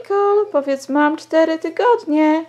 Nicole, powiedz mam cztery tygodnie.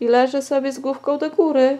I leży sobie z główką do góry.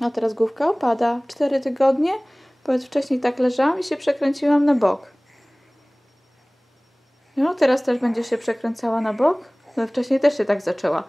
A teraz główka opada. Cztery tygodnie. Powiedz wcześniej tak leżałam i się przekręciłam na bok. No, teraz też będzie się przekręcała na bok. No, wcześniej też się tak zaczęła.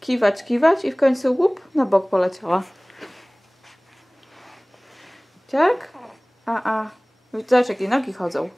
Kiwać, kiwać i w końcu łup na bok poleciała. Tak? A, a. Zobacz, jakie nogi chodzą.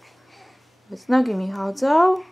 Więc nogi mi chodzą.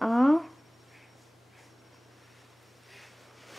A.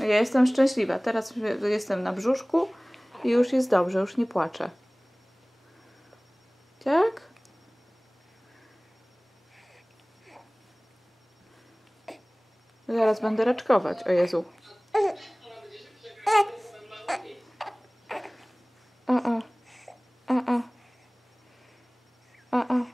Ja jestem szczęśliwa. Teraz jestem na brzuszku i już jest dobrze, już nie płaczę. Tak? Zaraz będę raczkować. O Jezu. A, a. A, a. A, a.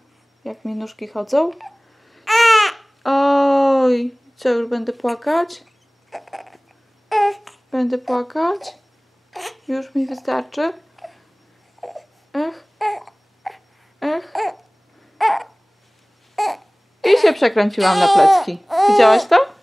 Jak mi nóżki chodzą? Oj, co już będę płakać? Będę płakać? Już mi wystarczy? Ech. Ech. I się przekręciłam na plecki. Widziałaś to?